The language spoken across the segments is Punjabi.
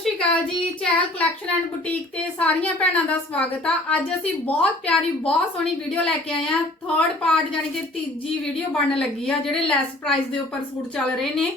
ਸ਼੍ਰੀ ਅਕਾਲ ਜੀ, ਚਹਿਲ ਕਲੈਕਸ਼ਨ ਐਂਡ ਬੁਟੀਕ ਤੇ ਸਾਰੀਆਂ ਭੈਣਾਂ ਦਾ ਸਵਾਗਤ ਆ। ਅੱਜ ਅਸੀਂ ਬਹੁਤ ਪਿਆਰੀ, ਬਹੁਤ ਸੋਹਣੀ ਵੀਡੀਓ ਲੈ ਕੇ ਆਏ ਆ। ਥਰਡ ਪਾਰਟ ਯਾਨੀ ਕਿ ਤੀਜੀ ਵੀਡੀਓ ਬਣਨ ਲੱਗੀ ਆ, ਜਿਹੜੇ ਲੈਸ ਪ੍ਰਾਈਸ ਦੇ ਉੱਪਰ ਸੂਟ ਚੱਲ ਰਹੇ ਨੇ।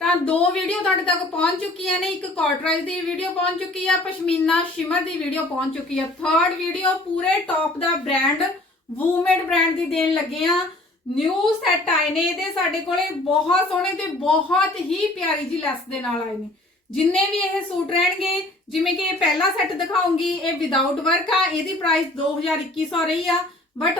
ਤਾਂ ਦੋ ਵੀਡੀਓ ਤੁਹਾਡੇ ਤੱਕ ਪਹੁੰਚ ਚੁੱਕੀਆਂ ਨੇ, ਇੱਕ ਕਾਟਰਾਈਜ਼ ਦੀ ਵੀਡੀਓ ਪਹੁੰਚ ਚੁੱਕੀ ਆ, ਪਸ਼ਮੀਨਾ ਸ਼ਿਮਰ ਦੀ ਵੀਡੀਓ ਪਹੁੰਚ ਚੁੱਕੀ ਆ। ਥਰਡ ਵੀਡੀਓ ਪੂਰੇ ਟੌਪ ਦਾ ਬ੍ਰਾਂਡ ਵੂਮੇਡ ਬ੍ਰਾਂਡ ਦੀ ਦੇਣ ਲੱਗੇ ਆ। ਨਿਊ ਸੈਟ ਆਏ ਨੇ, ਇਹਦੇ ਸਾਡੇ ਕੋਲੇ ਬਹੁਤ ਸੋਹਣੇ ਤੇ ਬਹੁਤ ਹੀ ਪਿਆਰੀ ਜੀ ਲੈਸ ਦੇ ਨਾਲ ਆਏ ਨੇ। ਜਿੰਨੇ ਵੀ ਇਹ ਸੂਟ ਰਹਿਣਗੇ, ਜਿਵੇਂ ਕਿ ਇਹ ਪਹਿਲਾ ਸੈੱਟ ਦਿਖਾਉਂਗੀ, ਇਹ ਵਿਦਆਊਟ ਵਰਕ ਆ, ਇਹਦੀ ਪ੍ਰਾਈਸ 2100 ਰਹੀ ਆ। ਬਟ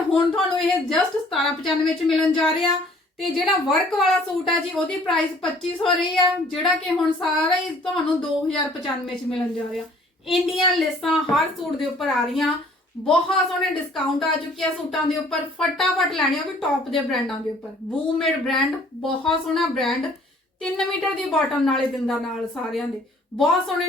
ਹੁਣ ਤੁਹਾਨੂੰ ਇਹ ਜਸਟ 1795 ਵਿੱਚ ਮਿਲਣ ਜਾ ਰਿਹਾ। ਤੇ ਜਿਹੜਾ ਵਰਕ ਵਾਲਾ ਸੂਟ ਆ ਜੀ, ਉਹਦੀ ਪ੍ਰਾਈਸ 2500 ਰਹੀ ਆ, ਜਿਹੜਾ ਕਿ ਹੁਣ ਸਾਰਾ ਹੀ ਤੁਹਾਨੂੰ 2095 ਵਿੱਚ ਮਿਲਣ ਜਾ ਰਿਹਾ। ਇੰਡੀਅਨ ਲਿਸਟਾਂ ਹਰ ਸੂਟ ਦੇ ਉੱਪਰ ਆ ਰਹੀਆਂ। ਬਹੁਤ ਸੋਹਣੇ ਡਿਸਕਾਊਂਟ ਆ ਚੁੱਕਿਆ ਸੂਟਾਂ ਦੇ ਉੱਪਰ। ਫਟਾਫਟ ਲੈਣੇ ਹੋ ਵੀ ਟੌਪ ਦੇ ਬ੍ਰਾਂਡਾਂ ਦੇ ਉੱਪਰ। ਵੂਮੇਡ ਬ੍ਰਾਂਡ ਬਹੁਤ ਸੋਹਣਾ ਬ੍ਰਾਂਡ 3 ਮੀਟਰ ਦੀ ਬਾਟਮ ਨਾਲੇ ਦਿੰਦਾ ਨਾਲ ਸਾਰਿਆਂ ਦੇ। ਬਹੁਤ ਸੋਹਣੇ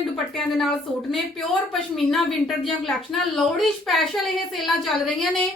ਦੁਪੱਟਿਆਂ ਦੇ ਨਾਲ ਸੂਟ ਨੇ, ਪਿਓਰ ਪਸ਼ਮੀਨਾ ਵਿੰਟਰ ਦੀਆਂ ਕਲੈਕਸ਼ਨਾਂ ਲੋਹੜੀ ਸਪੈਸ਼ਲ ਇਹ ਸੇਲਾਂ ਚੱਲ ਰਹੀਆਂ ਨੇ।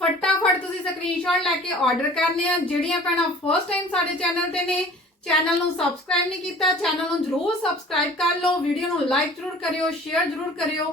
ਫਟਾਫਟ ਤੁਸੀਂ ਸਕਰੀਨਸ਼ਾਟ ਲੈ ਕੇ ਆਰਡਰ ਕਰਨੇ ਆ। ਜਿਹੜੀਆਂ ਭੈਣਾਂ ਫਸਟ ਟਾਈਮ ਸਾਡੇ ਚੈਨਲ ਤੇ ਨੇ ਚੈਨਲ ਨੂੰ ਸਬਸਕ੍ਰਾਈਬ ਨਹੀਂ ਕੀਤਾ ਚੈਨਲ ਨੂੰ ਜਰੂਰ ਸਬਸਕ੍ਰਾਈਬ ਕਰ ਲਓ। ਵੀਡੀਓ ਨੂੰ ਲਾਈਕ ਜਰੂਰ ਕਰਿਓ ਸ਼ੇਅਰ ਜਰੂਰ ਕਰਿਓ।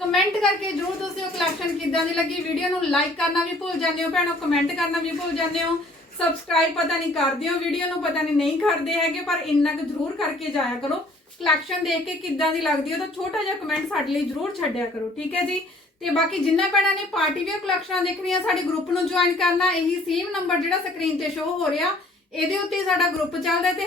ਕਮੈਂਟ ਕਰਕੇ ਜਰੂਰ ਤੁਸੀਂ ਉਹ ਕਲੈਕਸ਼ਨ ਕਿੱਦਾਂ ਦੀ ਲੱਗੀ? ਵੀਡੀਓ ਨੂੰ ਲਾਈਕ ਕਰਨਾ ਵੀ ਭੁੱਲ ਜਾਂਦੇ ਹੋ, ਭੈਣੋ ਕਮੈਂਟ ਕਰਨਾ ਵੀ ਭੁੱਲ ਜਾਂਦੇ ਹੋ। ਸਬਸਕ੍ਰਾਈਬ ਪਤਾ ਨਹੀਂ ਕਰਦੇ ਹੋ ਵੀਡੀਓ ਨੂੰ ਪਤਾ ਨਹੀਂ ਨਹੀਂ ਕਰਦੇ ਹੈਗੇ, ਪਰ ਇੰਨਾ ਕੁ ਜਰੂਰ ਕਰਕੇ ਜਾਇਆ ਕਰੋ। ਕਲੈਕਸ਼ਨ ਦੇਖ ਕੇ ਕਿੱਦਾਂ ਦੀ ਲੱਗਦੀ ਉਹਦਾ ਛੋਟਾ ਜਿਹਾ ਕਮੈਂਟ ਸਾਡੇ ਲਈ ਜਰੂਰ ਛੱਡਿਆ ਕਰੋ, ਠੀਕ ਹੈ ਜੀ? ਤੇ ਬਾਕੀ ਜਿੰਨਾ ਭੈਣਾਂ ਨੇ ਪਾਰਟੀ ਵੇਅਰ ਕਲੈਕਸ਼ਨਾਂ ਦੇਖਣੀਆਂ, ਸਾਡੇ ਗਰੁੱਪ ਨੂੰ ਜੁਆਇਨ ਕਰਨਾ, ਇਹੀ ਸੇਮ ਨੰਬਰ ਜਿਹੜਾ ਸਕਰੀਨ ਤੇ ਸ਼ੋ ਹੋ ਰਿਹਾ, ਇਹਦੇ ਉੱਤੇ ਸਾਡਾ ਗਰੁੱਪ ਚੱਲਦਾ ਤੇ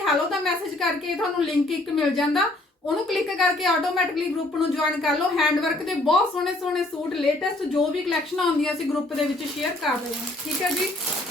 ਹੈਲੋ ਦਾ ਮੈਸੇਜ ਕਰਕੇ ਤੁਹਾਨੂੰ ਲਿੰਕ ਇੱਕ ਮਿਲ ਜਾਂਦਾ। ਉਹਨੂੰ ਕਲਿੱਕ ਕਰਕੇ ਆਟੋਮੈਟਿਕਲੀ ਗਰੁੱਪ ਨੂੰ ਜੁਆਇਨ ਕਰ ਲਓ। ਹੈਂਡਵਰਕ ਦੇ ਬਹੁਤ ਸੋਹਣੇ ਸੋਹਣੇ ਸੂਟ ਲੇਟੈਸਟ ਜੋ ਵੀ ਕਲੈਕਸ਼ਨਾਂ ਆਉਂਦੀਆਂ ਅਸੀਂ ਗਰੁੱਪ ਦੇ ਵਿੱਚ ਸ਼ੇਅਰ ਕਰ ਰਹੇ ਹਾਂ। ਠੀਕ ਹੈ ਜੀ?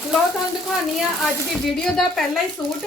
ਲੋ ਤੁਹਾਨੂੰ ਦਿਖਾਉਣੀ ਆ ਅੱਜ ਦੀ ਵੀਡੀਓ ਦਾ ਪਹਿਲਾ ਹੀ ਸੂਟ।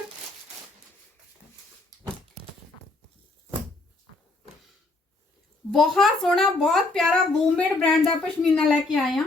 ਬਹੁਤ ਸੋਹਣਾ, ਬਹੁਤ ਪਿਆਰਾ ਬੂਮੇਡ ਬ੍ਰਾਂਡ ਦਾ ਪਸ਼ਮੀਨਾ ਲੈ ਕੇ ਆਏ ਆ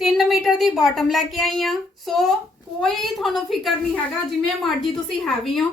3 ਮੀਟਰ ਦੀ ਬਾਟਮ ਲੈ ਕੇ ਆਈ ਆ ਸੋ ਕੋਈ ਤੁਹਾਨੂੰ ਫਿਕਰ ਨਹੀਂ ਹੈਗਾ, ਜਿਵੇਂ ਮਰਜ਼ੀ ਤੁਸੀਂ ਹੈਵੀ ਹੋ।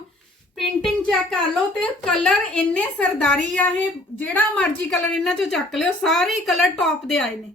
ਪ੍ਰਿੰਟਿੰਗ ਚੈੱਕ ਕਰ ਲਓ ਤੇ ਕਲਰ ਇੰਨੇ ਸਰਦਾਰੀ ਆ ਇਹ, ਜਿਹੜਾ ਮਰਜ਼ੀ ਕਲਰ ਇਹਨਾਂ ਚੋਂ ਚੱਕ ਲਿਓ, ਸਾਰੇ ਕਲਰ ਟੌਪ ਦੇ ਆਏ ਨੇ।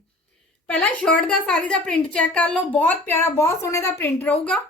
ਪਹਿਲਾਂ ਸ਼ਰਟ ਦਾ, ਸਾਰੀ ਦਾ ਪ੍ਰਿੰਟ ਚੈੱਕ ਕਰ ਲਓ, ਬਹੁਤ ਪਿਆਰਾ, ਬਹੁਤ ਸੋਹਣੇ ਦਾ ਪ੍ਰਿੰਟ ਰਹੂਗਾ।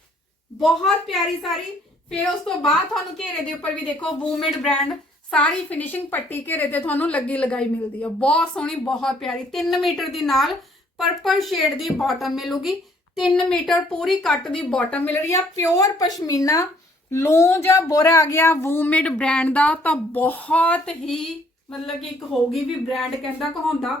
ਬਹੁਤ ਪਿਆਰੀ ਸਾਰੀ। ਫਿਰ ਉਸ ਤੋਂ ਬਾਅਦ ਤੁਹਾਨੂੰ ਘੇਰੇ ਦੇ ਉੱਪਰ ਵੀ ਦੇਖੋ ਵੂਮੇਡ ਬ੍ਰਾਂਡ ਸਾਰੀ ਫਿਨਿਸ਼ਿੰਗ ਪੱਟੀ ਘੇਰੇ ਤੇ ਤੁਹਾਨੂੰ ਲੱਗੀ ਲਗਾਈ ਮਿਲਦੀ ਹੈ ਬਹੁਤ ਸੋਹਣੀ, ਬਹੁਤ ਪਿਆਰੀ। 3 ਮੀਟਰ ਦੀ ਨਾਲ ਪਰਪਲ ਸ਼ੇਡ ਦੀ ਬਾਟਮ ਮਿਲੂਗੀ। 3 ਮੀਟਰ ਪੂਰੀ ਕੱਟ ਦੀ ਬਾਟਮ ਮਿਲ ਰਹੀ ਆ। ਪਿਓਰ ਪਸ਼ਮੀਨਾ ਲੂੰ ਜਾਂ ਬੋਰਾ ਆ ਗਿਆ ਵੂਮੇਡ ਬ੍ਰਾਂਡ ਦਾ, ਤਾਂ ਬਹੁਤ ਹੀ ਮਤਲਬ ਕਿ ਇੱਕ ਹੋਗੀ ਵੀ ਬ੍ਰਾਂਡ ਕਹਿੰਦਾ ਕਹਾਉਂਦਾ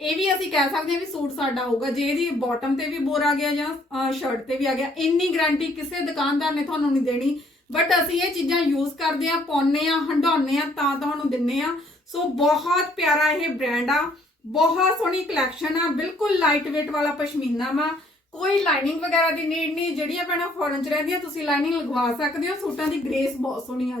ਇਹ ਵੀ ਅਸੀਂ ਕਹਿ ਸਕਦੇ ਹਾਂ ਵੀ ਸੂਟ ਸਾਡਾ ਹੋਊਗਾ। ਜੇ ਇਹਦੀ ਬਾਟਮ ਤੇ ਵੀ ਬੋਰ ਆ ਗਿਆ ਜਾਂ ਸ਼ਰਟ ਤੇ ਵੀ ਆ ਗਿਆ, ਇੰਨੀ ਗਾਰੰਟੀ ਕਿਸੇ ਦੁਕਾਨਦਾਰ ਨੇ ਤੁਹਾਨੂੰ ਨਹੀਂ ਦੇਣੀ। ਬਟ ਅਸੀਂ ਇਹ ਚੀਜ਼ਾਂ ਯੂਜ਼ ਕਰਦੇ ਆ ਪਾਉਨੇ ਆ ਹੰਡਾਉਨੇ ਆ ਤਾਂ ਤੁਹਾਨੂੰ ਦਿੰਨੇ ਆ ਸੋ ਬਹੁਤ ਪਿਆਰਾ ਇਹ ਬ੍ਰਾਂਡ ਆ। ਬਹੁਤ ਸੋਹਣੀ ਕਲੈਕਸ਼ਨ ਆ। ਬਿਲਕੁਲ ਲਾਈਟ weight ਵਾਲਾ ਪਸ਼ਮੀਨਾ ਵਾ। ਕੋਈ ਲਾਈਨਿੰਗ ਵਗੈਰਾ ਦੀ ਨੀਡ ਨਹੀਂ, ਜਿਹੜੀਆਂ ਭੈਣਾਂ ਫੋਰਨ ਚ ਰਹਿੰਦੀਆਂ, ਤੁਸੀਂ ਲਾਈਨਿੰਗ ਲਗਵਾ ਸਕਦੇ ਹੋ, ਸੂਟਾਂ ਦੀ ਗ੍ਰੇਸ ਬਹੁਤ ਸੋਹਣੀ ਆ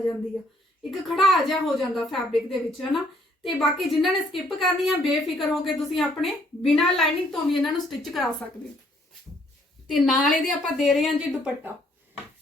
ਜਾਂਦੀ ਆ। ਇੱਕ ਖੜਾ ਜਿਹਾ ਹੋ ਜਾਂਦਾ ਫੈਬਰਿਕ ਦੇ ਵਿੱਚ, ਹਨਾ? ਤੇ ਬਾਕੀ ਜਿਨ੍ਹਾਂ ਨੇ ਸਕਿਪ ਕਰਨੀ ਆ, ਬੇਫਿਕਰ ਹੋ ਕੇ ਤੁਸੀਂ ਆਪਣੇ ਬਿਨਾਂ ਲਾਈਨਿੰਗ ਤੋਂ ਵੀ ਇਹਨਾਂ ਨੂੰ ਸਟਿਚ ਕਰਾ ਸਕਦੇ ਹੋ। ਤੇ ਨਾਲ ਇਹਦੇ ਆਪਾਂ ਦੇ ਰਹੇ ਹਾਂ ਜੀ ਦੁਪੱਟਾ।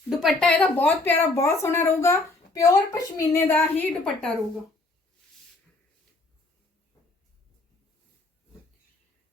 ਦੁਪੱਟਾ ਇਹਦਾ ਬਹੁਤ ਪਿਆਰਾ, ਬਹੁਤ ਸੋਹਣਾ ਰਹੂਗਾ ਪਿਓਰ ਪਸ਼ਮੀਨੇ ਦਾ ਹੀ ਦੁਪੱਟਾ ਰਹੂਗਾ।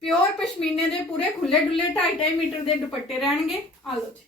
ਪਿਓਰ ਪਸ਼ਮੀਨੇ ਦੇ ਪੂਰੇ ਖੁੱਲੇ ਡੁੱਲੇ 2.5 ਮੀਟਰ ਦੇ ਦੁਪੱਟੇ ਰਹਿਣਗੇ। ਆ ਲਓ ਜੀ।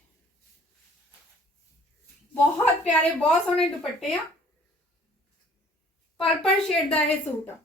ਬਹੁਤ ਪਿਆਰੇ, ਬਹੁਤ ਸੋਹਣੇ ਦੁਪੱਟੇ ਆ। ਪਰਪਲ ਸ਼ੇਡ ਦਾ ਇਹ ਸੂਟ ਆ।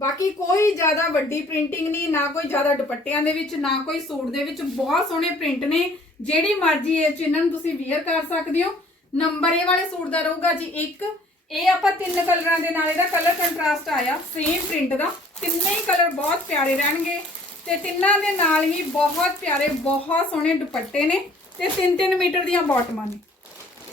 ਬਾਕੀ ਕੋਈ ਜ਼ਿਆਦਾ ਵੱਡੀ ਪ੍ਰਿੰਟਿੰਗ ਨਹੀਂ, ਨਾ ਕੋਈ ਜ਼ਿਆਦਾ ਦੁਪੱਟਿਆਂ ਦੇ ਵਿੱਚ, ਨਾ ਕੋਈ ਸੂਟ ਦੇ ਵਿੱਚ। ਬਹੁਤ ਸੋਹਣੇ ਪ੍ਰਿੰਟ ਨੇ। ਜਿਹੜੀ ਮਰਜ਼ੀ ਇਹ ਚ ਇਹਨਾਂ ਨੂੰ ਤੁਸੀਂ ਵੇਅਰ ਕਰ ਸਕਦੇ ਹੋ। ਨੰਬਰ ਇਹ ਵਾਲੇ ਸੂਟ ਦਾ ਰਹੂਗਾ ਜੀ ਇੱਕ। ਇਹ ਆਪਾਂ ਤਿੰਨ ਕਲਰਾਂ ਦੇ ਨਾਲ ਇਹਦਾ ਕਲਰ ਕੰਟਰਾਸਟ ਆਇਆ ਸੇਮ ਪ੍ਰਿੰਟ ਦਾ। ਤਿੰਨੇ ਹੀ ਕਲਰ ਬਹੁਤ ਪਿਆਰੇ ਰਹਿਣਗੇ। ਤੇ ਤਿੰਨਾਂ ਦੇ ਨਾਲ ਹੀ ਬਹੁਤ ਪਿਆਰੇ, ਬਹੁਤ ਸੋਹਣੇ ਦੁਪੱਟੇ ਨੇ ਤੇ 3-3 ਮੀਟਰ ਦੀਆਂ ਬਾਟਮਾਂ ਨੇ।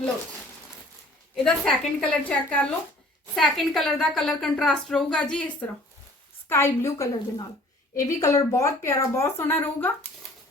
ਲੋ ਇਹਦਾ ਸੈਕੰਡ ਕਲਰ ਚੈੱਕ ਕਰ ਲਓ। ਸੈਕੰਡ ਕਲਰ ਦਾ ਕਲਰ ਕੰਟਰਾਸਟ ਰਹੂਗਾ ਜੀ ਇਸ ਤਰ੍ਹਾਂ। ਸਕਾਈ ਬਲੂ ਕਲਰ ਦੇ ਨਾਲ। ਇਹ ਵੀ ਕਲਰ ਬਹੁਤ ਪਿਆਰਾ, ਬਹੁਤ ਸੋਹਣਾ ਰਹੂਗਾ।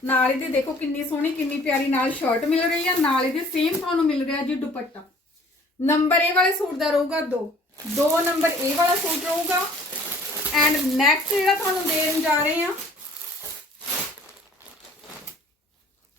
ਨਾਲ ਇਹਦੇ ਦੇਖੋ ਕਿੰਨੀ ਸੋਹਣੀ, ਕਿੰਨੀ ਪਿਆਰੀ ਨਾਲ ਸ਼ਰਟ ਮਿਲ ਰਹੀ ਆ। ਨਾਲ ਇਹਦੇ ਸੇਮ ਤੁਹਾਨੂੰ ਮਿਲ ਰਿਹਾ ਜੀ ਦੁਪੱਟਾ। ਨੰਬਰ ਇਹ ਵਾਲੇ ਸੂਟ ਦਾ ਰਹੂਗਾ 2 2 ਨੰਬਰ ਇਹ ਵਾਲਾ ਸੂਟ ਰਹੂਗਾ। ਐਂਡ ਨੈਕਸਟ ਜਿਹੜਾ ਤੁਹਾਨੂੰ ਦੇਣ ਜਾ ਰਹੇ ਆ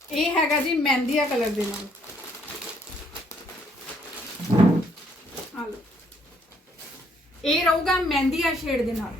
ਇਹ ਹੈਗਾ ਜੀ ਮਹਿੰਦੀਆ ਕਲਰ ਦੇ ਨਾਲ। ਇਹ ਰਹੂਗਾ ਮਹਿੰਦੀਆ ਸ਼ੇਡ ਦੇ ਨਾਲ।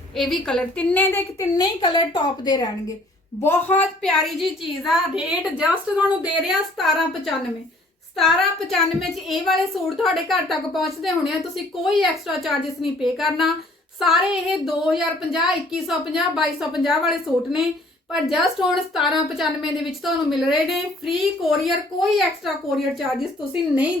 ਇਹ ਵੀ ਕਲਰ ਤਿੰਨੇ ਦੇ, ਤਿੰਨੇ ਹੀ ਕਲਰ ਟੌਪ ਦੇ ਰਹਿਣਗੇ। ਬਹੁਤ ਪਿਆਰੀ ਜੀ ਚੀਜ਼ ਆ ਰੇਟ ਜਸਟ ਤੁਹਾਨੂੰ ਦੇ ਰਿਹਾ 1795 1795 ਚ ਇਹ ਵਾਲੇ ਸੂਟ ਤੁਹਾਡੇ ਘਰ ਤੱਕ ਪਹੁੰਚਦੇ ਹੋਣੇ ਆ, ਤੁਸੀਂ ਕੋਈ ਐਕਸਟਰਾ ਚਾਰजेस ਨਹੀਂ ਪੇ ਕਰਨਾ। ਸਾਰੇ ਇਹ 2050 2150 2250 ਵਾਲੇ ਸੂਟ ਨੇ। ਪਰ ਜਸਟ ਹੁਣ 1795 ਦੇ ਵਿੱਚ ਤੁਹਾਨੂੰ ਮਿਲ ਰਹੇ ਨੇ। ਫ੍ਰੀ ਕੋਰੀਅਰ ਕੋਈ ਐਕਸਟਰਾ ਕੋਰੀਅਰ ਚਾਰजेस ਤੁਸੀਂ ਨਹੀਂ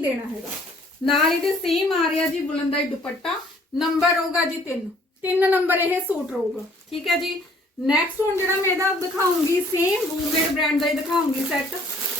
ਦੇਣਾ ਹੈਗਾ। ਨਾਲ ਇਹਦੇ ਸੇਮ ਆ ਰਿਹਾ ਜੀ ਬੁਲੰਦਾਈ ਦੁਪੱਟਾ। ਨੰਬਰ ਹੋਊਗਾ ਜੀ 3 ਤਿੰਨ ਨੰਬਰ ਇਹ ਸੂਟ ਰਹੂਗਾ। ਠੀਕ ਹੈ ਜੀ? ਨੈਕਸਟ ਹੁਣ ਜਿਹੜਾ ਮੈਂ ਇਹਦਾ ਦਿਖਾਉਂਗੀ ਸੇਮ ਬੂਮੇਡ ਬ੍ਰਾਂਡ ਦਾ ਹੀ ਦਿਖਾਉਂਗੀ ਸੈੱਟ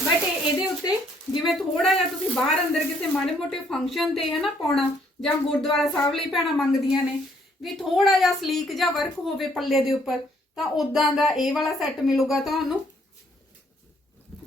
ਬਟ ਇਹਦੇ ਉੱਤੇ ਜਿਵੇਂ ਥੋੜਾ ਜਿਹਾ ਤੁਸੀਂ ਬਾਹਰ ਅੰਦਰ ਕਿਸੇ ਮਾੜੇ ਮੋਟੇ ਫੰਕਸ਼ਨ ਤੇ ਹੈ ਨਾ ਪਾਉਣਾ ਜਾਂ ਗੁਰਦੁਆਰਾ ਸਾਹਿਬ ਲਈ ਭੈਣਾਂ ਮੰਗਦੀਆਂ ਨੇ ਵੀ ਥੋੜਾ ਜਿਹਾ ਸਲੀਕ ਜਾਂ ਵਰਕ ਹੋਵੇ ਪੱਲੇ ਦੇ ਉੱਪਰ, ਤਾਂ ਉਦਾਂ ਦਾ ਇਹ ਵਾਲਾ ਸੈੱਟ ਮਿਲੂਗਾ ਤੁਹਾਨੂੰ।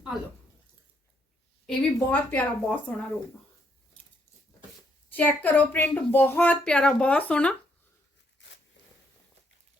ਆ ਲਓ। ਇਹ ਵੀ ਬਹੁਤ ਪਿਆਰਾ, ਬਹੁਤ ਸੋਹਣਾ ਰਹੂਗਾ ਚੈੱਕ ਕਰੋ ਪ੍ਰਿੰਟ ਬਹੁਤ ਪਿਆਰਾ, ਬਹੁਤ ਸੋਹਣਾ।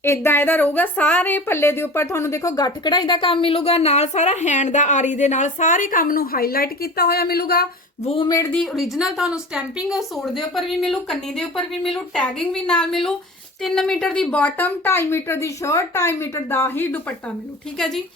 ਇਦਾਂ ਇਹਦਾ ਰਹੂਗਾ, ਸਾਰੇ ਪੱਲੇ ਦੇ ਉੱਪਰ ਤੁਹਾਨੂੰ ਦੇਖੋ ਗੱਠ ਕਢਾਈ ਦਾ ਕੰਮ ਮਿਲੂਗਾ, ਨਾਲ ਸਾਰਾ ਹੈਂਡ ਦਾ ਆਰੀ ਦੇ ਨਾਲ ਸਾਰੇ ਕੰਮ ਨੂੰ ਹਾਈਲਾਈਟ ਕੀਤਾ ਹੋਇਆ ਮਿਲੂਗਾ। ਵੂਮੇਡ ਦੀ origignal ਤੁਹਾਨੂੰ ਸਟੈਂਪਿੰਗ ਸੂਟ ਦੇ ਉੱਪਰ ਵੀ ਮਿਲੂ, ਕੰਨੀ ਦੇ ਉੱਪਰ ਵੀ ਮਿਲੂ ਟੈਗਿੰਗ ਵੀ ਨਾਲ ਮਿਲੂ। 3 ਮੀਟਰ ਦੀ ਬਾਟਮ 2.5 ਮੀਟਰ ਦੀ ਸ਼ਰਟ 2.5 ਮੀਟਰ ਦਾ ਹੀ ਦੁਪੱਟਾ ਮਿਲੂ, ਠੀਕ ਹੈ ਜੀ?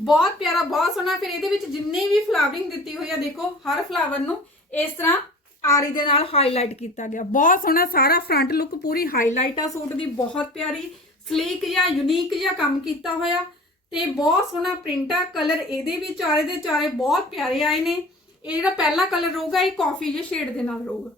ਬਹੁਤ ਪਿਆਰਾ, ਬਹੁਤ ਸੋਹਣਾ, ਫਿਰ ਇਹਦੇ ਵਿੱਚ ਜਿੰਨੀ ਵੀ ਫਲਾਵਰਿੰਗ ਦਿੱਤੀ ਹੋਈ ਆ, ਦੇਖੋ, ਹਰ ਫਲਾਵਰ ਨੂੰ ਇਸ ਤਰ੍ਹਾਂ ਆਰੀ ਦੇ ਨਾਲ ਹਾਈਲਾਈਟ ਕੀਤਾ ਗਿਆ। ਬਹੁਤ ਸੋਹਣਾ, ਸਾਰਾ ਫਰੰਟ ਲੁੱਕ ਪੂਰੀ ਹਾਈਲਾਈਟ ਆ ਸੂਟ ਦੀ, ਬਹੁਤ ਪਿਆਰੀ। ਸਲੀਕ ਜਾਂ ਯੂਨੀਕ ਜਿਹਾ ਕੰਮ ਕੀਤਾ ਹੋਇਆ ਤੇ ਬਹੁਤ ਸੋਹਣਾ ਪ੍ਰਿੰਟ ਆ ਕਲਰ ਇਹਦੇ ਵੀ ਚਾਰੇ ਦੇ ਚਾਰੇ ਬਹੁਤ ਪਿਆਰੇ ਆਏ ਨੇ। ਇਹ ਜਿਹੜਾ ਪਹਿਲਾ ਕਲਰ ਰਹੂਗਾ, ਇਹ ਕਾਫੀ ਜਿਹੇ ਸ਼ੇਡ ਦੇ ਨਾਲ ਰਹੂਗਾ।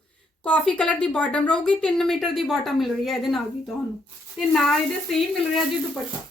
ਕਾਫੀ ਕਲਰ ਦੀ ਬਾਟਮ ਰਹੂਗੀ 3 ਮੀਟਰ ਦੀ ਬਾਟਮ ਮਿਲ ਰਹੀ ਹੈ ਇਹਦੇ ਨਾਲ ਵੀ ਤੁਹਾਨੂੰ। ਤੇ ਨਾਲ ਇਹਦੇ ਸੇਮ ਮਿਲ ਰਿਹਾ ਜੀ ਦੁਪੱਟਾ।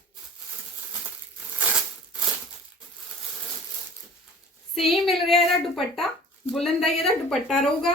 ਸੇਮ ਮਿਲ ਰਿਹਾ ਇਹਦਾ ਦੁਪੱਟਾ ਬੁਲਨ ਦਾ ਇਹਦਾ ਦੁਪੱਟਾ ਰਹੂਗਾ।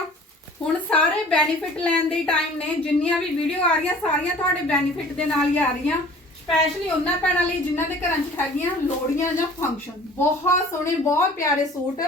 ਹੁਣ ਸਾਰੇ ਬੈਨੀਫਿਟ ਲੈਣ ਦੇ ਟਾਈਮ ਨੇ, ਜਿੰਨੀਆਂ ਵੀ ਵੀਡੀਓ ਆ ਰਹੀਆਂ, ਸਾਰੀਆਂ ਤੁਹਾਡੇ ਬੈਨੀਫਿਟ ਦੇ ਨਾਲ ਹੀ ਆ ਰਹੀਆਂ। ਸਪੈਸ਼ਲੀ ਉਹਨਾਂ ਭੈਣਾਂ ਲਈ ਜਿਨ੍ਹਾਂ ਦੇ ਘਰਾਂ 'ਚ ਹੈਗੀਆਂ ਲੋੜੀਆਂ ਜਾਂ ਫੰਕਸ਼ਨ ਬਹੁਤ ਸੋਹਣੇ, ਬਹੁਤ ਪਿਆਰੇ ਸੂਟ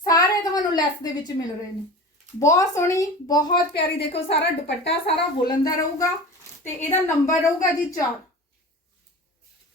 ਸਾਰੇ ਤੁਹਾਨੂੰ ਲੈਸ ਦੇ ਵਿੱਚ ਮਿਲ ਰਹੇ ਨੇ। ਬਹੁਤ ਸੋਹਣੀ, ਬਹੁਤ ਪਿਆਰੀ, ਦੇਖੋ ਸਾਰਾ ਦੁਪੱਟਾ ਸਾਰਾ ਵੁਲਨ ਦਾ ਰਹੂਗਾ ਤੇ ਇਹਦਾ ਨੰਬਰ ਰਹੂਗਾ ਜੀ 4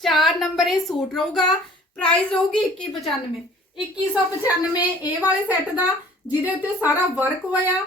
ਚਾਰ ਨੰਬਰ ਇਹ ਸੂਟ ਰਹੂਗਾ। ਪ੍ਰਾਈਸ ਰਹੂਗੀ 2195 2195 ਇਹ ਵਾਲੇ ਸੈੱਟ ਦਾ ਜਿਹਦੇ ਉੱਤੇ ਸਾਰਾ ਵਰਕ ਹੋਇਆ।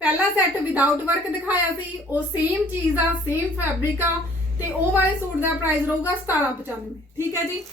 ਪਹਿਲਾ ਸੈੱਟ ਵਿਦਆਊਟ ਵਰਕ ਦਿਖਾਇਆ ਸੀ। ਉਹ ਸੇਮ ਚੀਜ਼ ਆ ਸੇਮ ਫੈਬਰਿਕ ਆ, ਤੇ ਉਹ ਵਾਲੇ ਸੂਟ ਦਾ ਪ੍ਰਾਈਸ ਰਹੂਗਾ 1795 ਠੀਕ ਹੈ ਜੀ?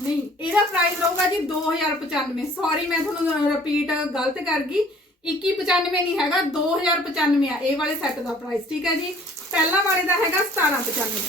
ਨਹੀਂ, ਇਹਦਾ ਪ੍ਰਾਈਸ ਰਹੂਗਾ ਜੀ 2095 ਸੌਰੀ ਮੈਂ ਤੁਹਾਨੂੰ ਰਿਪੀਟ ਗਲਤ ਕਰ ਗਈ। 2195 ਨਹੀਂ ਹੈਗਾ 2095 ਆ। ਇਹ ਵਾਲੇ ਸੈੱਟ ਦਾ ਪ੍ਰਾਈਸ ਠੀਕ ਹੈ ਜੀ? ਪਹਿਲਾ ਵਾਲੇ ਦਾ ਹੈਗਾ 1795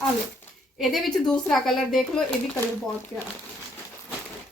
ਆ ਲਓ। ਇਹਦੇ ਵਿੱਚ ਦੂਸਰਾ ਕਲਰ ਦੇਖ ਲਓ, ਇਹ ਵੀ ਕਲਰ ਬਹੁਤ ਪਿਆਰਾ।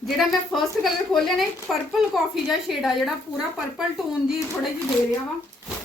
ਜਿਹੜਾ ਮੈਂ ਫਰਸਟ ਕਲਰ ਖੋਲਿਆ ਨੇ ਪਰਪਲ ਕਾਫੀ ਜਿਹਾ ਸ਼ੇਡ ਆ ਜਿਹੜਾ, ਪੂਰਾ ਪਰਪਲ ਟੋਨ ਜੀ ਥੋੜੇ ਜਿਹੀ ਦੇ ਰਿਹਾ ਵਾ।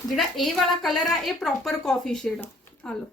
ਜਿਹੜਾ ਇਹ ਵਾਲਾ ਕਲਰ ਆ, ਇਹ ਪ੍ਰੋਪਰ ਕਾਫੀ ਸ਼ੇਡ ਆ। ਆ ਲਓ।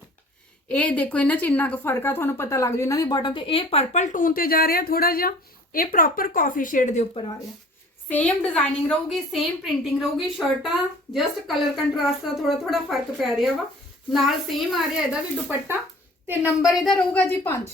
ਇਹ ਦੇਖੋ, ਇਹਨਾਂ ਚ ਇੰਨਾ ਕੁ ਫ਼ਰਕ ਆ, ਤੁਹਾਨੂੰ ਪਤਾ ਲੱਗ ਜੂ ਇਹਨਾਂ ਦੀ ਬਾਟਮ ਤੇ ਇਹ ਪਰਪਲ ਟੋਨ ਤੇ ਜਾ ਰਿਹਾ ਥੋੜਾ ਜਿਹਾ, ਇਹ ਪ੍ਰੋਪਰ ਕਾਫੀ ਸ਼ੇਡ ਦੇ ਉੱਪਰ ਆ ਰਿਹਾ। ਸੇਮ ਡਿਜ਼ਾਈਨਿੰਗ ਰਹੂਗੀ ਸੇਮ ਪ੍ਰਿੰਟਿੰਗ ਰਹੂਗੀ ਸ਼ਰਟਾਂ ਜਸਟ ਕਲਰ ਕੰਟਰਾਸਟ ਦਾ ਥੋੜਾ ਥੋੜਾ ਫ਼ਰਕ ਪੈ ਰਿਹਾ ਵਾ। ਨਾਲ ਸੇਮ ਆ ਰਿਹਾ ਇਹਦਾ ਵੀ ਦੁਪੱਟਾ। ਤੇ ਨੰਬਰ ਇਹਦਾ ਰਹੂਗਾ ਜੀ 5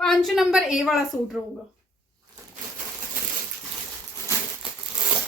5 ਨੰਬਰ ਇਹ ਵਾਲਾ ਸੂਟ ਰਹੂਗਾ।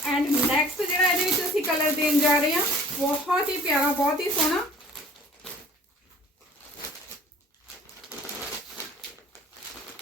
ਐਂਡ ਨੈਕਸਟ ਜਿਹੜਾ ਇਹਦੇ ਵਿੱਚ ਅਸੀਂ ਕਲਰ ਦੇਣ ਜਾ ਰਹੇ ਹਾਂ, ਬਹੁਤ ਹੀ ਪਿਆਰਾ, ਬਹੁਤ ਹੀ ਸੋਹਣਾ।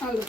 ਹਲੋ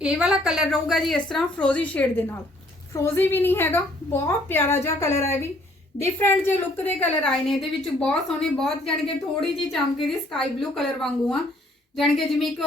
ਇਹ ਵਾਲਾ ਕਲਰ ਰਹੂਗਾ ਜੀ ਇਸ ਤਰ੍ਹਾਂ ਫਰੋਜ਼ੀ ਸ਼ੇਡ ਦੇ ਨਾਲ। ਫਰੋਜ਼ੀ ਵੀ ਨਹੀਂ ਹੈਗਾ, ਬਹੁਤ ਪਿਆਰਾ ਜਿਹਾ ਕਲਰ ਹੈ ਵੀ। ਡਿਫਰੈਂਟ ਜੇ ਲੁੱਕ ਦੇ ਕਲਰ ਆਏ ਨੇ, ਇਹਦੇ ਵਿੱਚ ਬਹੁਤ ਸੋਹਣੇ, ਬਹੁਤ ਜਾਣੀ ਕਿ ਥੋੜੀ ਜੀ ਚਮਕੇ ਦੀ ਸਕਾਈ ਬਲੂ ਕਲਰ ਵਾਂਗੂ ਆ। ਜਾਣੀ ਕਿ ਜਿਵੇਂ ਇੱਕ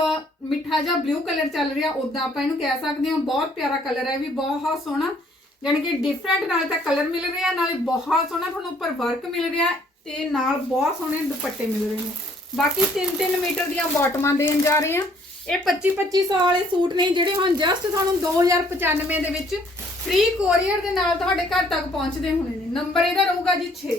ਮਿੱਠਾ ਜਿਹਾ ਬਲੂ ਕਲਰ ਚੱਲ ਰਿਹਾ ਉਦਾਂ ਆਪਾਂ ਇਹਨੂੰ ਕਹਿ ਸਕਦੇ ਹਾਂ, ਬਹੁਤ ਪਿਆਰਾ ਕਲਰ ਹੈ ਇਹ ਵੀ ਬਹੁਤ ਸੋਹਣਾ। ਜਾਣੀ ਕਿ ਡਿਫਰੈਂਟ ਨਾਲ ਤਾਂ ਕਲਰ ਮਿਲ ਰਿਹਾ ਨਾਲੇ ਬਹੁਤ ਸੋਹਣਾ ਤੁਹਾਨੂੰ ਉੱਪਰ ਵਰਕ ਮਿਲ ਰਿਹਾ ਤੇ ਨਾਲ ਬਹੁਤ ਸੋਹਣੇ ਦੁਪੱਟੇ ਮਿਲ ਰਹੇ ਨੇ। ਬਾਕੀ 3-3 ਮੀਟਰ ਦੀਆਂ ਬਾਟਮਾਂ ਦੇਣ ਜਾ ਰਹੇ ਆ। ਇਹ 25-2500 ਵਾਲੇ ਸੂਟ ਨੇ, ਜਿਹੜੇ ਹੁਣ ਜਸਟ ਤੁਹਾਨੂੰ 2095 ਦੇ ਵਿੱਚ ਫ੍ਰੀ ਕੋਰੀਅਰ ਦੇ ਨਾਲ ਤੁਹਾਡੇ ਘਰ ਤੱਕ ਪਹੁੰਚਦੇ ਹੋਣੇ ਨੇ। ਨੰਬਰ ਇਹਦਾ ਰਹੂਗਾ ਜੀ 6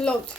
ਲਓ ਜੀ।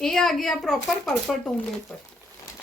ਇਹ ਆ ਗਿਆ ਪ੍ਰੋਪਰ ਪਰਪਲ ਟੋਨ ਦੇ ਉੱਪਰ।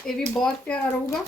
ਇਹ ਵੀ ਬਹੁਤ ਪਿਆਰਾ ਰਹੂਗਾ।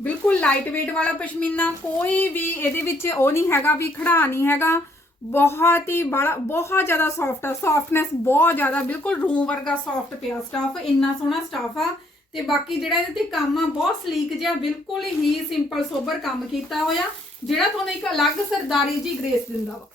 ਬਿਲਕੁਲ ਲਾਈਟ weight ਵਾਲਾ ਪਸ਼ਮੀਨਾ, ਕੋਈ ਵੀ ਇਹਦੇ ਵਿੱਚ ਉਹ ਨਹੀਂ ਹੈਗਾ ਵੀ ਖੜਾ ਨਹੀਂ ਹੈਗਾ। ਬਹੁਤ ਹੀ ਬੜਾ ਬਹੁਤ ਜ਼ਿਆਦਾ ਸੌਫਟ ਆ ਸੌਫਟਨੈਸ ਬਹੁਤ ਜ਼ਿਆਦਾ, ਬਿਲਕੁਲ ਰੂਮ ਵਰਗਾ ਸੌਫਟ ਪਿਆ ਸਟਾਫ ਇੰਨਾ ਸੋਹਣਾ ਸਟਾਫ ਆ। ਤੇ ਬਾਕੀ ਜਿਹੜਾ ਇਹਦੇ ਤੇ ਕੰਮ ਆ, ਬਹੁਤ ਸਲੀਕ ਜਿਹਾ, ਬਿਲਕੁਲ ਹੀ ਸਿੰਪਲ ਸੋਬਰ ਕੰਮ ਕੀਤਾ ਹੋਇਆ, ਜਿਹੜਾ ਤੁਹਾਨੂੰ ਇੱਕ ਅਲੱਗ ਸਰਦਾਰੀ ਜੀ ਗ੍ਰੇਸ ਦਿੰਦਾ ਵਾ।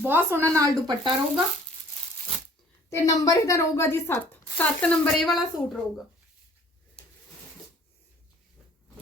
ਬਹੁਤ ਸੋਹਣਾ ਨਾਲ ਦੁਪੱਟਾ ਰਹੂਗਾ। ਤੇ ਨੰਬਰ ਇਹਦਾ ਰਹੂਗਾ ਜੀ 7 7 ਨੰਬਰ ਇਹ ਵਾਲਾ ਸੂਟ ਰਹੂਗਾ।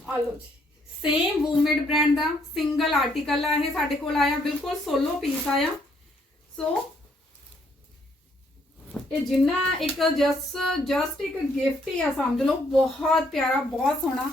ਆ ਲਓ ਜੀ। ਸੇਮ ਵੂਮੇਡ ਬ੍ਰਾਂਡ ਦਾ ਸਿੰਗਲ ਆਰਟੀਕਲ ਆ ਇਹ ਸਾਡੇ ਕੋਲ ਆਇਆ, ਬਿਲਕੁਲ ਸੋਲੋ ਪੀਸ ਆਇਆ। ਸੋ ਇਹ ਜਿੰਨਾ ਇੱਕ ਜਸ ਜਸਟ ਇੱਕ ਗਿਫਟ ਹੀ ਆ, ਸਮਝ ਲਓ, ਬਹੁਤ ਪਿਆਰਾ, ਬਹੁਤ ਸੋਹਣਾ।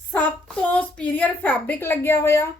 ਸਭ ਤੋਂ ਸੁਪੀਰੀਅਰ ਫੈਬਰਿਕ ਲੱਗਿਆ ਹੋਇਆ।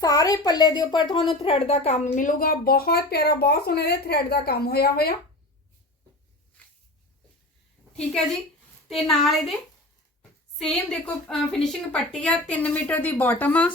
ਸਾਰੇ ਪੱਲੇ ਦੇ ਉੱਪਰ ਤੁਹਾਨੂੰ ਥ੍ਰੈਡ ਦਾ ਕੰਮ ਮਿਲੂਗਾ। ਬਹੁਤ ਪਿਆਰਾ, ਬਹੁਤ ਸੋਹਣਾ ਇਹਦੇ ਥ੍ਰੈਡ ਦਾ ਕੰਮ ਹੋਇਆ ਹੋਇਆ। ਠੀਕ ਹੈ ਜੀ? ਤੇ ਨਾਲ ਇਹਦੇ ਸੇਮ ਦੇਖੋ ਫਿਨਿਸ਼ਿੰਗ ਪੱਟੀ ਆ 3 ਮੀਟਰ ਦੀ ਬਾਟਮ ਆ।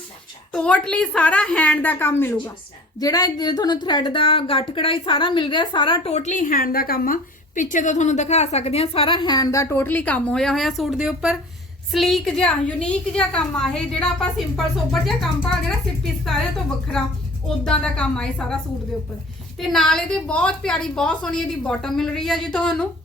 ਟੋਟਲੀ ਸਾਰਾ ਹੈਂਡ ਦਾ ਕੰਮ ਮਿਲੂਗਾ। ਜਿਹੜਾ ਤੁਹਾਨੂੰ ਥ੍ਰੈਡ ਦਾ ਗੱਠ ਕਢਾਈ ਸਾਰਾ ਮਿਲ ਰਿਹਾ ਸਾਰਾ ਟੋਟਲੀ ਹੈਂਡ ਦਾ ਕੰਮ ਆ। ਪਿੱਛੇ ਤੋਂ ਤੁਹਾਨੂੰ ਦਿਖਾ ਸਕਦੇ ਆ, ਸਾਰਾ ਹੈਂਡ ਦਾ ਟੋਟਲੀ ਕੰਮ ਹੋਇਆ ਹੋਇਆ ਸੂਟ ਦੇ ਉੱਪਰ। ਸਲੀਕ ਜਿਹਾ ਯੂਨੀਕ ਜਿਹਾ ਕੰਮ ਆ ਇਹ, ਜਿਹੜਾ ਆਪਾਂ ਸਿੰਪਲ ਸੋਬਰ ਜਿਹਾ ਕੰਮ ਭਾਲਦੇ ਨਾ ਸਿੱਪੀ ਸਾਰੇ ਤੋਂ ਵੱਖਰਾ ਉਦਾਂ ਦਾ ਕੰਮ ਆਏ ਸਾਰਾ ਸੂਟ ਦੇ ਉੱਪਰ। ਤੇ ਨਾਲ ਇਹਦੇ ਬਹੁਤ ਪਿਆਰੀ, ਬਹੁਤ ਸੋਹਣੀ ਇਹਦੀ ਬਾਟਮ ਮਿਲ ਰਹੀ ਹੈ ਜੀ ਤੁਹਾਨੂੰ।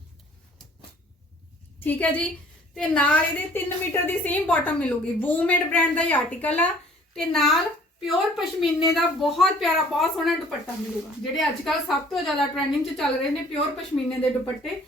ਠੀਕ ਹੈ ਜੀ? ਤੇ ਨਾਲ ਇਹਦੇ 3 ਮੀਟਰ ਦੀ ਸੇਮ ਬਾਟਮ ਮਿਲੂਗੀ। ਵੂਮੇਡ ਬ੍ਰਾਂਡ ਦਾ ਹੀ ਆਰਟੀਕਲ ਆ ਤੇ ਨਾਲ ਪਿਓਰ ਪਸ਼ਮੀਨੇ ਦਾ ਬਹੁਤ ਪਿਆਰਾ, ਬਹੁਤ ਸੋਹਣਾ ਦੁਪੱਟਾ ਮਿਲੂਗਾ, ਜਿਹੜੇ ਅੱਜ ਕੱਲ ਸਭ ਤੋਂ ਜ਼ਿਆਦਾ ਟ੍ਰੈਂਡਿੰਗ 'ਚ ਚੱਲ ਰਹੇ ਨੇ ਪਿਓਰ ਪਸ਼ਮੀਨੇ ਦੇ ਦੁਪੱਟੇ।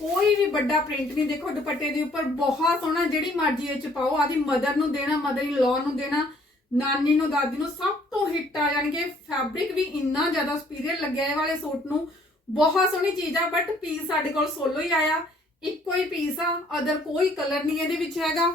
ਕੋਈ ਵੀ ਵੱਡਾ ਪ੍ਰਿੰਟ ਨਹੀਂ, ਦੇਖੋ ਦੁਪੱਟੇ ਦੇ ਉੱਪਰ ਬਹੁਤ ਸੋਹਣਾ, ਜਿਹੜੀ ਮਰਜ਼ੀ ਇਹ ਚ ਪਾਓ, ਆਦੀ ਮਦਰ ਨੂੰ ਦੇਣਾ ਮਦਰ ਇਨ ਲਾਅ ਨੂੰ ਦੇਣਾ, ਨਾਨੀ ਨੂੰ, ਦਾਦੀ ਨੂੰ, ਸਭ ਤੋਂ ਹਿੱਟ ਆ ਜਾਣਗੇ ਫੈਬਰਿਕ ਵੀ ਇੰਨਾ ਜ਼ਿਆਦਾ ਸੁਪੀਰੀਅਰ ਲੱਗਿਆ ਇਹ ਵਾਲੇ ਸੂਟ ਨੂੰ। ਬਹੁਤ ਸੋਹਣੀ ਚੀਜ਼ ਆ ਬਟ ਪੀਸ ਸਾਡੇ ਕੋਲ ਸੋਲੋ ਹੀ ਆਇਆ। ਇੱਕੋ ਹੀ ਪੀਸ ਆ ਅਦਰ ਕੋਈ ਕਲਰ ਨਹੀਂ ਇਹਦੇ ਵਿੱਚ ਹੈਗਾ।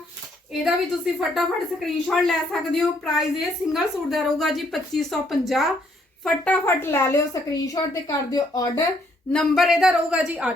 ਇਹਦਾ ਵੀ ਤੁਸੀਂ ਫਟਾਫਟ ਸਕਰੀਨਸ਼ਾਟ ਲੈ ਸਕਦੇ ਹੋ ਪ੍ਰਾਈਸ ਇਹ ਸਿੰਗਲ ਸੂਟ ਦਾ ਰਹੂਗਾ ਜੀ 2550 ਫਟਾਫਟ ਲੈ ਲਿਓ ਸਕਰੀਨਸ਼ਾਟ ਤੇ ਕਰ ਦਿਓ ਆਰਡਰ ਨੰਬਰ ਇਹਦਾ ਰਹੂਗਾ ਜੀ 8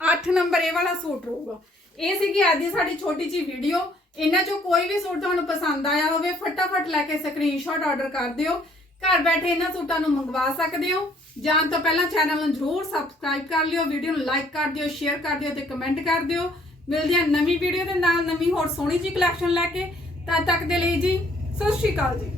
8 ਨੰਬਰ ਇਹ ਵਾਲਾ ਸੂਟ ਰਹੂਗਾ। ਇਹ ਸੀਗੀ ਅੱਜ ਦੀ ਸਾਡੀ ਛੋਟੀ ਜੀ ਵੀਡੀਓ ਇਹਨਾਂ ਚੋਂ ਕੋਈ ਵੀ ਸੂਟ ਤੁਹਾਨੂੰ ਪਸੰਦ ਆਇਆ ਹੋਵੇ, ਫਟਾਫਟ ਲੈ ਕੇ ਸਕਰੀਨਸ਼ਾਟ ਆਰਡਰ ਕਰ ਦਿਓ। ਘਰ ਬੈਠੇ ਇਹਨਾਂ ਸੂਟਾਂ ਨੂੰ ਮੰਗਵਾ ਸਕਦੇ ਹੋ। ਜਾਣ ਤੋਂ ਪਹਿਲਾਂ ਚੈਨਲ ਨੂੰ ਜਰੂਰ ਸਬਸਕ੍ਰਾਈਬ ਕਰ ਲਿਓ ਵੀਡੀਓ ਨੂੰ ਲਾਈਕ ਕਰ ਦਿਓ ਸ਼ੇਅਰ ਕਰ ਦਿਓ ਤੇ ਕਮੈਂਟ ਕਰ ਦਿਓ। ਮਿਲਦੇ ਹਾਂ ਨਵੀਂ ਵੀਡੀਓ ਦੇ ਨਾਲ ਨਵੀਂ ਹੋਰ ਸੋਹਣੀ ਜੀ ਕਲੈਕਸ਼ਨ ਲੈ ਕੇ। ਤਦ ਤੱਕ ਦੇ ਲਈ ਜੀ, ਸਤਿ ਸ਼੍ਰੀ ਅਕਾਲ ਜੀ।